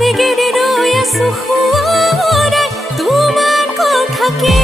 বেগেৰে ৰৈ আছো সোৱৰে তোমাৰ কথাকে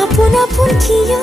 আপোন আপুঠিয়া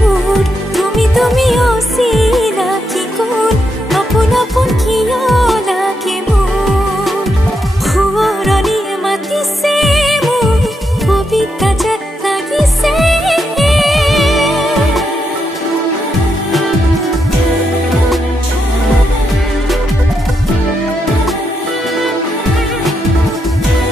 মোৰ তুমি তুমি অসীম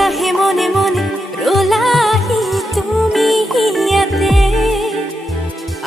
লাহে মনে মনে ৰলাহি তুমি ইয়াতে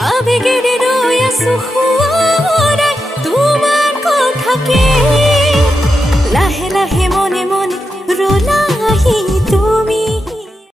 আবেগেৰে ৰৈ আছো তোমাৰ কথাকে